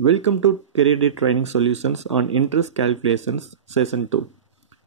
Welcome to CareerDeed Training Solutions on Interest Calculations Session 2.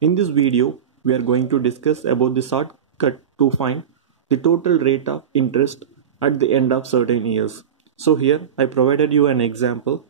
In this video, we are going to discuss about the shortcut to find the total rate of interest at the end of certain years. So here I provided you an example.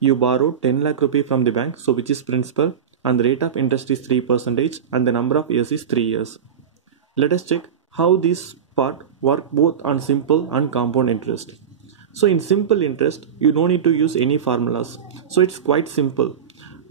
You borrow 10 lakh rupee from the bank, so which is principal and the rate of interest is 3 percentage and the number of years is 3 years. Let us check how this part work both on simple and compound interest. So in simple interest, you don't need to use any formulas. So it's quite simple.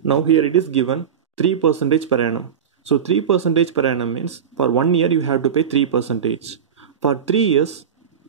Now here it is given 3 percentage per annum. So 3 percentage per annum means for one year you have to pay 3 percentage. For 3 years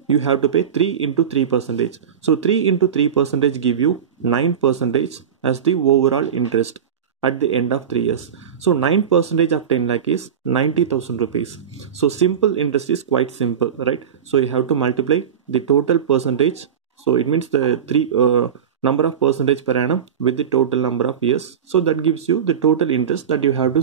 you have to pay 3 into 3 percentage. So 3 into 3 percentage give you 9 percentage as the overall interest at the end of 3 years. So 9 percentage of 10 lakh is 90,000 rupees. So simple interest is quite simple, right? So you have to multiply the total percentage. So it means the three uh, number of percentage per annum with the total number of years. So that gives you the total interest that you have to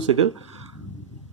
settle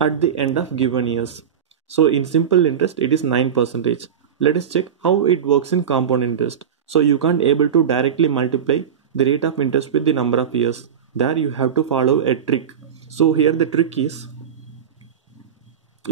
at the end of given years. So in simple interest, it is 9 percentage. Let us check how it works in compound interest. So you can't able to directly multiply the rate of interest with the number of years there you have to follow a trick so here the trick is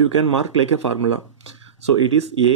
you can mark like a formula so it is a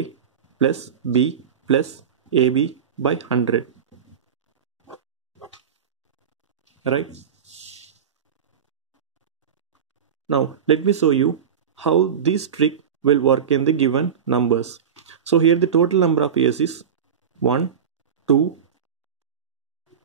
plus b plus ab by 100 right? Now let me show you how this trick will work in the given numbers. So here the total number of years is 1 2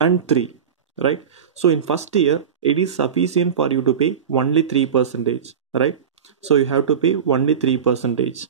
and 3 right? So in first year it is sufficient for you to pay only 3 percentage. Right? So you have to pay only 3 percentage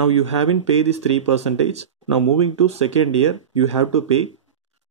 now you haven't paid this 3 percentage. Now moving to second year you have to pay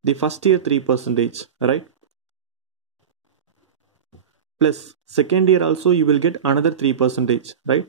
the first year 3 percentage right? Plus second year also you will get another 3 percentage right?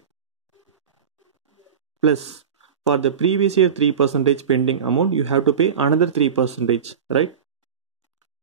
Plus for the previous year 3 percentage pending amount you have to pay another 3 percentage right?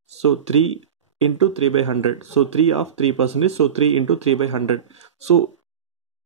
So 3 into 3 by 100 so 3 of 3 percent is so 3 into 3 by 100 so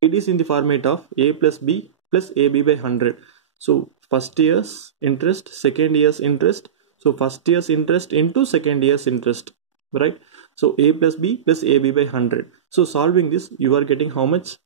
it is in the format of a plus b plus ab by 100 so first year's interest second year's interest. So first year's interest into second year's interest right? So a plus b plus ab by 100 so solving this you are getting how much?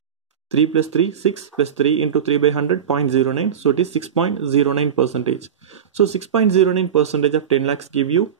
3 plus 3 6 plus 3 into 3 by 100 0.09 so it is 6.09 percentage. So 6.09 percentage of 10 lakhs give you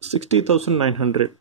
60900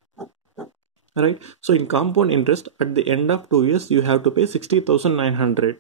right? So in compound interest at the end of two years you have to pay 60900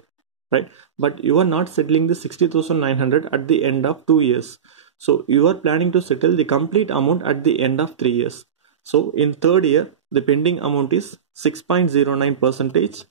right? But you are not settling the 60900 at the end of two years. So you are planning to settle the complete amount at the end of three years. So in third year the pending amount is 6.09 percentage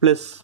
plus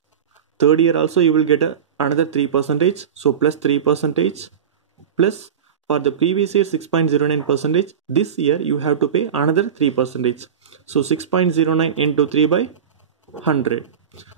third year also you will get a, another 3 percentage. So plus 3 percentage plus for the previous year 6.09 percentage. This year you have to pay another 3 percentage. So 6.09 into 3 by 100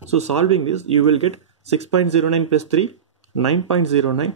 so solving this you will get 6.09 plus 3 9.09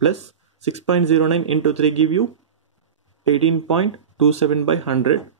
plus 6.09 into 3 give you 18.27 by 100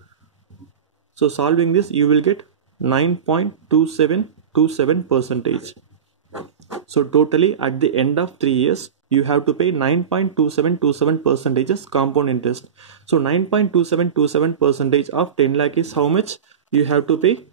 so solving this you will get 9.2727 percentage. So totally at the end of 3 years you have to pay 9.2727 percentages compound interest. So 9.2727 percentage of 10 lakh is how much you have to pay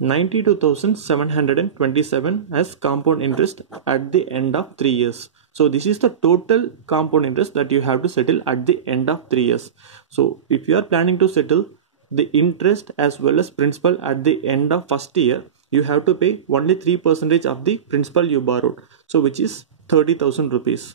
92,727 as compound interest at the end of 3 years. So this is the total compound interest that you have to settle at the end of 3 years. So if you are planning to settle the interest as well as principal at the end of first year, you have to pay only 3 percentage of the principal you borrowed. So which is 30,000 rupees.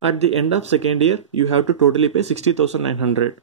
At the end of second year, you have to totally pay 60,900.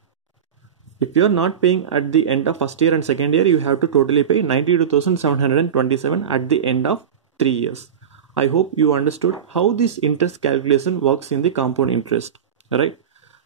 If you are not paying at the end of first year and second year, you have to totally pay 92,727 at the end of 3 years. I hope you understood how this interest calculation works in the compound interest, right?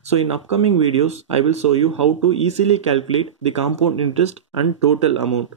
So in upcoming videos, I will show you how to easily calculate the compound interest and total amount.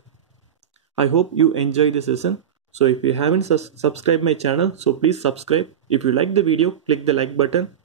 I hope you enjoy the session. So if you haven't subscribed my channel, so please subscribe. If you like the video, click the like button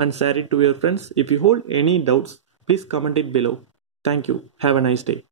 and share it to your friends. If you hold any doubts, please comment it below. Thank you. Have a nice day.